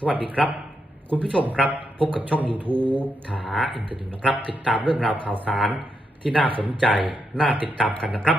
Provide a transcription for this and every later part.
สวัสดีครับ คุณผู้ชมครับพบกับช่อง YouTube ถาอินเตอร์นิวนะครับ ติดตามเรื่องราวข่าวสารที่น่าสนใจน่าติดตามกันนะครับ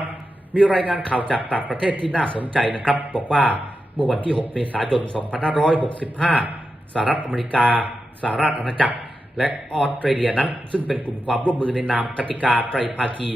มีรายงานข่าวจากต่างประเทศที่น่าสนใจนะครับ บอกว่าเมื่อวันที่ 6 เมษายน 2565 สหรัฐอเมริกา สหรัฐอาณาจักร และออสเตรเลียนั้น ซึ่งเป็นกลุ่มความร่วมมือในนามกติกาไตรภาคี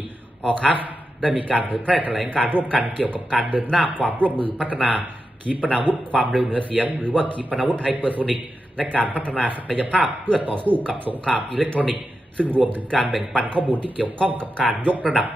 ออคัสได้มีการเผยแพร่แถลงการร่วมกันเกี่ยวกับการเดินหน้าความร่วมมือพัฒนา ขีปนาวุธความเร็วเหนือเสียง หรือว่าขีปนาวุธไฮเปอร์โซนิกและการพัฒนาศักยภาพเพื่อต่อสู้กับสงครามอิเล็กทรอนิกส์ซึ่งรวมถึงการแบ่งปันข้อมูลที่เกี่ยวข้องกับการยกระดับ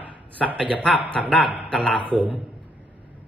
ศักยภาพทางด้านกลาโหม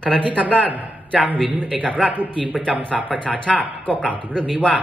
ขณะที่ทางด้านจางหวินเอกอัครราชทูตจีนประจำสหประชาชาติก็กล่าวถึงเรื่องนี้ว่า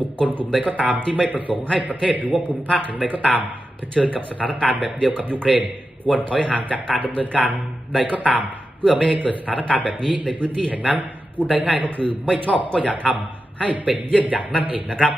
บุคคลกลุ่มใดก็ตามที่ไม่ประสงค์ให้ประเทศหรือว่าภูมิภาคแห่งใดก็ตาม เผชิญกับสถานการณ์แบบเดียวกับยูเครน ควรถอยห่างจากการดำเนินการใดก็ตาม เพื่อไม่ให้เกิดสถานการณ์แบบนี้ในพื้นที่แห่งนั้น พูดได้ง่ายก็คือไม่ชอบก็อย่าทำให้เป็นเยี่ยงอย่างนั่นเองนะครับ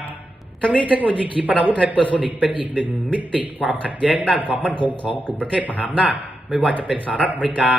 ทั้งนี้เทคโนโลยีขีปนาวุธไฮเปอร์โซนิกเป็นอีกหนึ่งมิติความขัดแย้งด้านความมั่นคงของกลุ่มประเทศมหาอำนาจไม่ว่าจะเป็นสหรัฐอเมริกา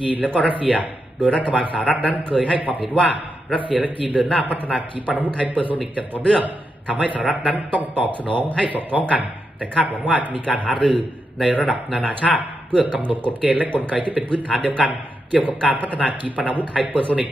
จีนและก็รัสเซีย โดยรัฐบาลสหรัฐนั้นเคยให้ความเห็นว่ารัสเซียและจีนเดินหน้าพัฒนาขีปนาวุธไฮเปอร์โซนิกอย่างต่อเนื่องทำให้สหรัฐนั้นต้องตอบสนองให้สอดคล้องกัน แต่คาดหวังว่าจะมีการหารือในระดับนานาชาติ เพื่อกำหนดกฎเกณฑ์และกลไกที่เป็นพื้นฐานเดียวกัน เกี่ยวกับการพัฒนาขีปนาวุธไฮเปอร์โซนิก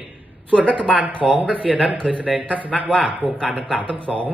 ส่วนรัฐบาลของรัสเซียนั้นเคยแสดงทัศนะว่าโครงการดังกล่าวทั้งสอง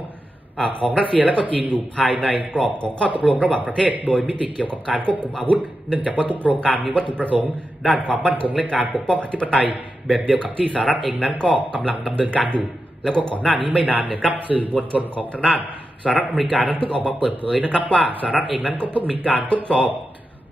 อของรัสเซียและก็จีนอยู่ภายในกรอบของข้อตกลงระหว่างประเทศ โดยมิติเกี่ยวกับการควบคุมอาวุธ เนื่องจากว่าทุกโครงการมีวัตถุประสงค์ ด้านความมั่นคงและการปกป้องอธิปไตย แบบเดียวกับที่สหรัฐเองนั้นก็กำลังดำเนินการอยู่ แล้วก็ก่อนหน้านี้ไม่นานเนี่ยครับสื่อมวลชนของทางด้านสหรัฐอเมริกานั้นเพิ่งออกมาเปิดเผยนะครับว่าสหรัฐเองนั้นก็เพิ่งมีการทดสอบ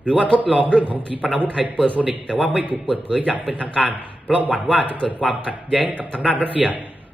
รือว่าทดลองเรื่องของขีปนาวุธไฮเปอร์โซนิกแต่ว่าไม่ถูกเปิดเผยอย่างเป็นทางการ เพราะหวั่นว่าจะเกิดความขัดแย้งกับทางด้านรัสเซีย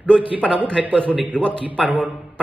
โดยขีปนาวุธไฮเปอร์โซนิกหรือว่าขีป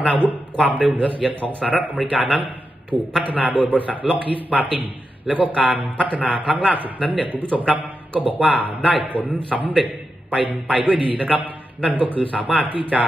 นาวุธความเร็วเหนือเสียงของสหรัฐอเมริกานั้น ถูกพัฒนาโดยบริษัทล็อกฮีสมาตินแล้วก็การพัฒนาครั้งล่าสุดนั้นเนี่ยคุณผู้ชมครับ ก็บอกว่าได้ผลสำเร็จไปไปด้วยดีนะครับ นั่นก็คือสามารถที่จะ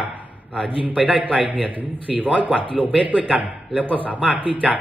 ยิงไปได้ไกลเนี่ยถึง 400 กว่ากิโลเมตรด้วยกัน แล้วก็สามารถที่จะ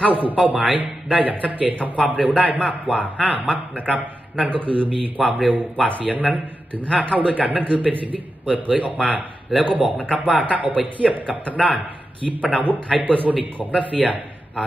เข้าสู่เป้าหมายได้อย่างชัดเจนทำความเร็วได้มากกว่า 5 มัคนะครับ นั่นก็คือมีความเร็วกว่าเสียงนั้นถึง 5 เท่าด้วยกัน นั่นคือเป็นสิ่งที่เปิดเผยออกมา แล้วก็บอกนะครับว่าถ้าเอาไปเทียบกับทางด้าน ขีปนาวุธไฮเปอร์โซนิกของรัสเซีย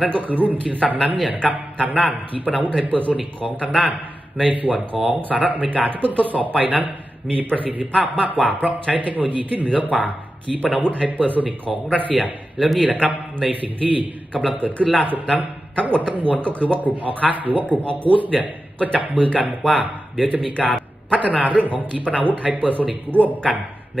นั่นก็คือรุ่นคินซันนั้นเนี่ยนะครับทางด้านขีปนาวุธไฮเปอร์โซนิกของทางด้าน ในส่วนของสหรัฐอเมริกาที่เพิ่งทดสอบไปนั้น มีประสิทธิภาพมากกว่าเพราะใช้เทคโนโลยีที่เหนือกว่า ขีปนาวุธไฮเปอร์โซนิกของรัสเซีย แล้วนี่แหละครับในสิ่งที่กำลังเกิดขึ้นล่าสุดนั้น ทั้งหมดทั้งมวลก็คือว่ากลุ่มออคัสหรือว่ากลุ่มออคูสเนี่ยก็จับมือกันบอกว่า เดี๋ยวจะมีการพัฒนาเรื่องของขีปนาวุธไฮเปอร์โซนิกร่วมกัน ใน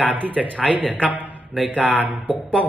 การที่จะใช้เนี่ยครับในการปกป้อง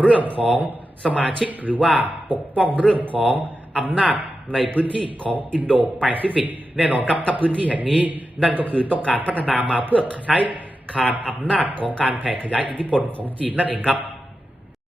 เรื่องของสมาชิก หรือว่าปกป้องเรื่องของอำนาจในพื้นที่ของอินโดแปซิฟิกแน่นอนครับถ้าพื้นที่แห่งนี้ นั่นก็คือต้องการพัฒนามาเพื่อใช้ ขาดอำนาจของการแผ่ขยายอิทธิพลของจีนนั่นเองครับ